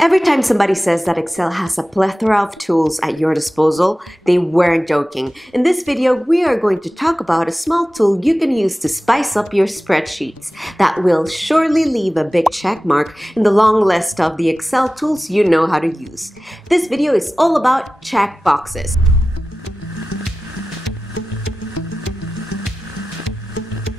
Every time somebody says that Excel has a plethora of tools at your disposal, they weren't joking. In this video, we are going to talk about a small tool you can use to spice up your spreadsheets that will surely leave a big check mark in the long list of the Excel tools you know how to use. This video is all about check boxes.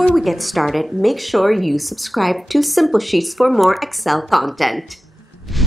Before we get started, make sure you subscribe to Simple Sheets for more Excel content.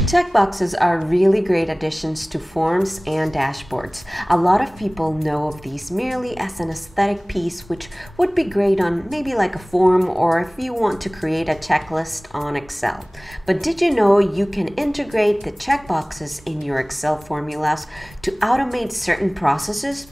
Checkboxes are really great additions to forms and dashboards. A lot of people know of these merely as an aesthetic piece which would be great on maybe like a form or if you want to create a checklist on Excel. But did you know you can integrate the checkboxes in your Excel formulas to automate certain processes?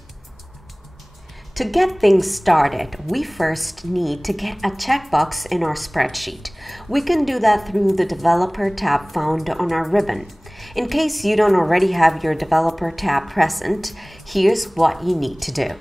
To get things started, we first need to get a checkbox in our spreadsheet. We can do that through the Developer tab found on our ribbon. In case you don't already have your Developer tab present, here's what you need to do.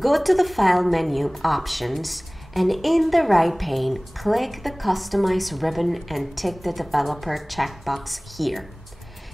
Go to the File menu Options and in the right pane, click the Customize ribbon and tick the Developer checkbox here.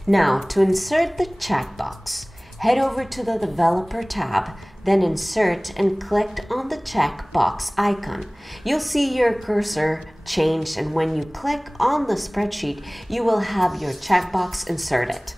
Now, to insert the checkbox, head over to the Developer tab then insert and click on the checkbox icon. You'll see your cursor change and when you click on the spreadsheet, you will have your checkbox inserted.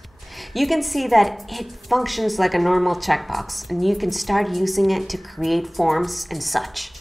You can see that it functions like a normal checkbox and you can start using it to create forms and such.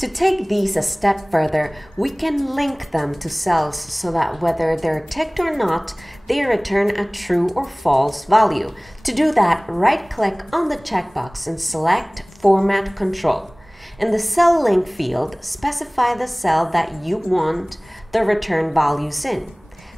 To take these a step further, we can link them to cells so that whether they're ticked or not, they return a true or false value. To do that, right-click on the checkbox and select Format Control. In the Cell Link field, specify the cell that you want the return values in.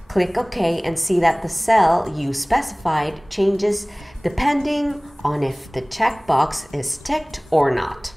Click OK and see that the cell you specified changes depending on if the checkbox is ticked or not.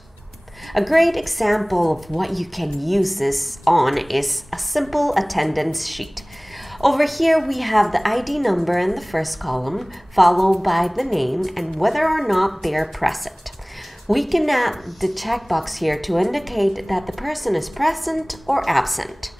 A great example of what you can use this on is a simple attendance sheet. Over here, we have the ID number in the first column, followed by the name and whether or not they're present. We can add the checkbox here to indicate that the person is present or absent.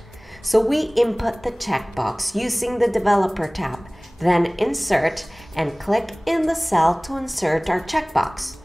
So we input the checkbox using the Developer tab, then Insert and click in the cell to insert our checkbox.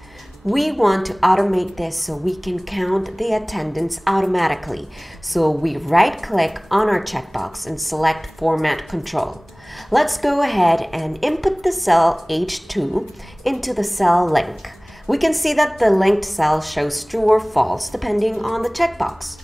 We want to automate this so we can count the attendance automatically. So we right click on our checkbox and select Format Control. Let's go ahead and input the cell H2 into the cell link. We can see that the linked cell shows true or false depending on the checkbox.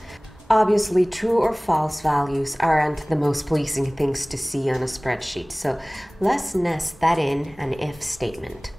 Obviously, true or false values aren't the most pleasing things to see on a spreadsheet, so let's nest that in an if statement.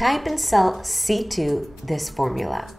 Type in cell C2 this formula.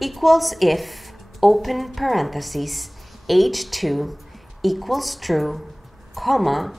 Equals if, open parentheses, H2 equals true, comma,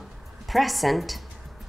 present,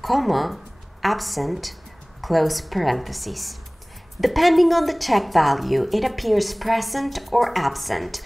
comma, absent, close parentheses. Depending on the check value, it appears present or absent,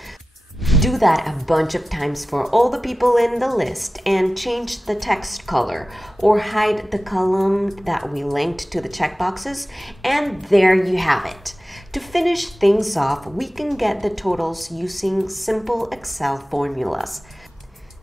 do that a bunch of times for all the people in the list and change the text color or hide the column that we linked to the checkboxes and there you have it. To finish things off, we can get the totals using simple Excel formulas.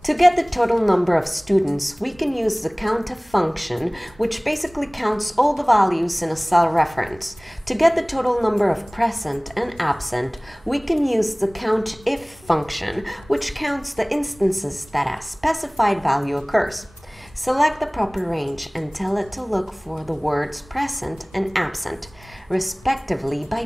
To get the total number of students, we can use the COUNTA function, which basically counts all the values in a cell reference. To get the total number of present and absent, we can use the COUNTIF function, which counts the instances that a specified value occurs. Select the proper range and tell it to look for the words present and absent, respectively by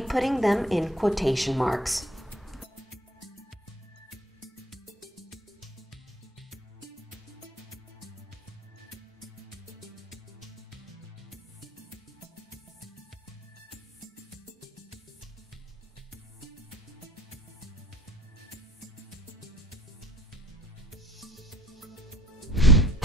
putting them in quotation marks.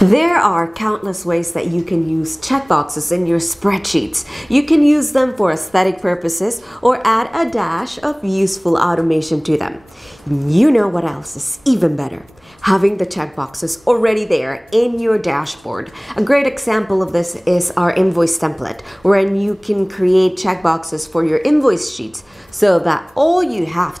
There are countless ways that you can use checkboxes in your spreadsheets. You can use them for aesthetic purposes or add a dash of useful automation to them. You know what else is even better? Having the checkboxes already there in your dashboard. A great example of this is our invoice template, wherein you can create checkboxes for your invoice sheets so that all you have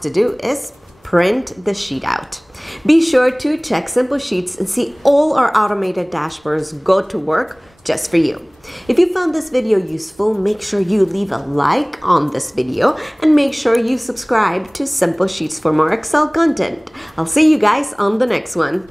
to do is print the sheet out. Be sure to check Simple Sheets and see all our automated dashboards go to work just for you. If you found this video useful, make sure you leave a like on this video and make sure you subscribe to Simple Sheets for more Excel content. I'll see you guys on the next one.